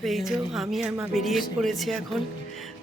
তো এই যে আমি আর মা বেরিয়ে পড়েছি এখন।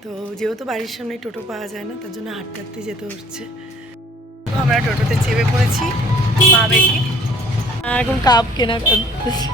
তো যেহেতু বাড়ির সামনে টোটো পাওয়া যায় না তার জন্য হাঁটতে হাঁটতে যেতে হচ্ছে। আমরা টোটোতে চেপে পড়েছি মা বেরিয়ে। আর এখন কাপ কেনা করতেছি।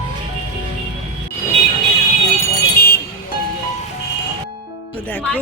তো দেখো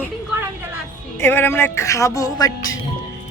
এবার আমরা খাব বাট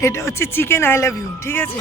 এটা হচ্ছে চিকেন আই লাভ ইউ ঠিক আছে?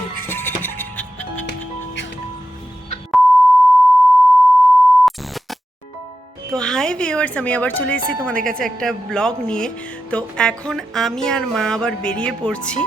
হাই ভিউয়ার্স আমি আবার চলে এসেছি তোমাদের কাছে একটা ব্লগ নিয়ে। তো এখন আমি আর মা আবার বেরিয়ে পড়ছি।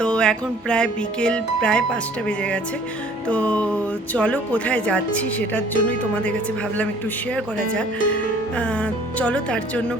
তো এখন প্রায় বিকেল, প্রায় পাঁচটা বেজে গেছে। তো চলো কোথায় যাচ্ছি সেটার জন্যই তোমাদের কাছে ভাবলাম একটু শেয়ার করা যাক। চলো তার জন্য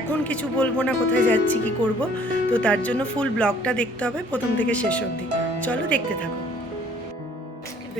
এখন কিছু বলব না, কোথায় যাচ্ছি, কি করব। তো তার জন্য ফুল ব্লগটা দেখতে হবে, প্রথম থেকে শেষ অবধি। চলো দেখতে থাকো।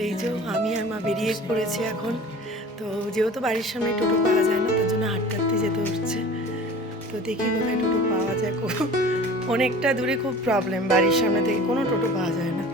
এই যে আমি আর মা বেরিয়ে পড়েছি এখন। তো যেহেতু বাড়ির সামনে টোটো পাওয়া যায় না, তার জন্য হাঁটতে হাঁটতে যেতে হচ্ছে। তো দেখি কোথায় টোটো পাওয়া যায়। অনেকটা দূরে খুব প্রবলেম বাড়ির সামনে থেকে, কোনো টোটো পাওয়া যায় না।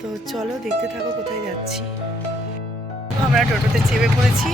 তো চলো দেখতে থাকো কোথায় যাচ্ছি। আমরা টোটোতে চেপে পড়েছি,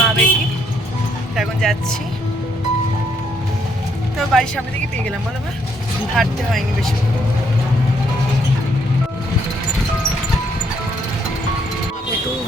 মা বেটি এখন যাচ্ছি। তো বাড়ির সামনে থেকে পেয়ে গেলাম, বলো মা। হাঁটতে হয়নি বেশি।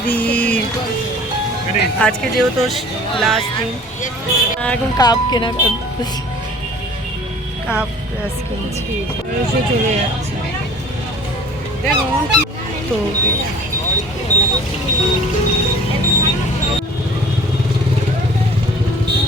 ভিড়। আজকে যেহেতু লাস্ট দিন। এখন কাপ কেনা কাপ কিনছি চলে যাচ্ছে। তো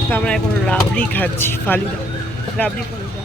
তো আমরা এখন রাবড়ি খাচ্ছি ফালুদা। রাবড়ি ফালুদা।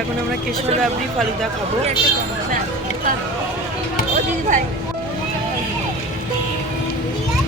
এখন আমরা কেশর রাবড়ি ফালুদা খাব।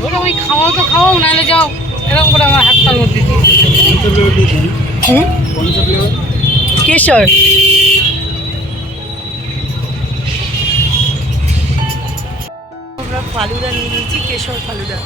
ওরা ওই খাওয়াও তো খাওয়াও নাহলে যাও। এরকম করে আমার হাতটার মধ্যে কেশর। আমরা ফালুদা নিয়ে নিয়েছি কেশর ফালুদা।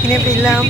কিনে ফেললাম।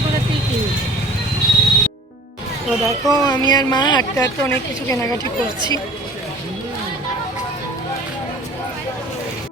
তো দেখো আমি আর মা হাঁটতে হাঁটতে অনেক কিছু কেনাকাটি করছি।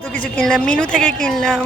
তো কিছু কিনলাম মিনু থেকে কিনলাম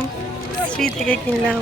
শ্রী থেকে কিনলাম।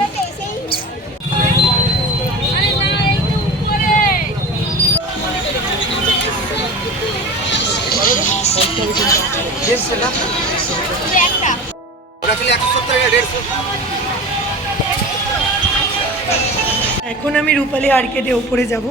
এখন আমি রূপালী আর্কেডে ওপরে যাব।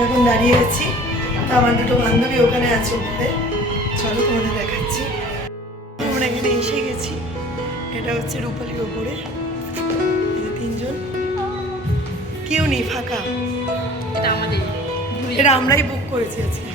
এখন দাঁড়িয়ে আছি। আমার দুটো বান্ধবী ওখানে আছে উপরে। চলো তোমাদের দেখাচ্ছি। আমরা এখানে এসে গেছি। এটা হচ্ছে রূপালীর ওপরে। তিনজন। কেউ নেই, ফাঁকা। এটা আমাদের। এটা আমরাই বুক করেছি আজকে।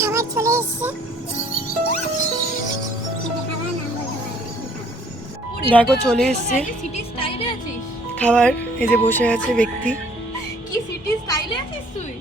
খাবার চলে এসছে। দেখো চলে এসছে। সিটি স্টাইলে আছিস? খাবার এই যে বসে আছে ব্যক্তি। কি সিটি স্টাইলে আছিস তুই?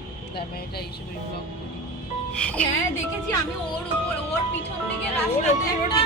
হ্যাঁ দেখেছি আমি ওর উপর ওর পিছন দিকে রাস্তাতে একটা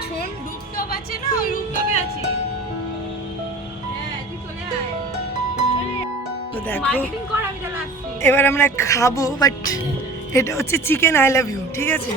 রূপটপ আছে না? ওই রূপটপে আছি। হ্যাঁ তুই চলে আয়। দেখো এবার আমরা খাব বাট এটা হচ্ছে চিকেন আই লাভ ইউ ঠিক আছে?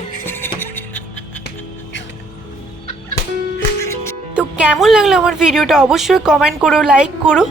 তো কেমন লাগল আমার ভিডিওটা অবশ্যই কমেন্ট করো লাইক করো।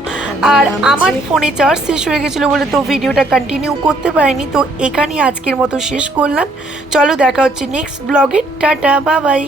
আর আমার ফোনে চার্জ শেষ হয়ে গেছিল বলে তো ভিডিওটা কন্টিনিউ করতে পারিনি তো এখানেই আজকের মতো শেষ করলাম। চলো দেখা হচ্ছে নেক্সট ব্লগে টাটা বাবাই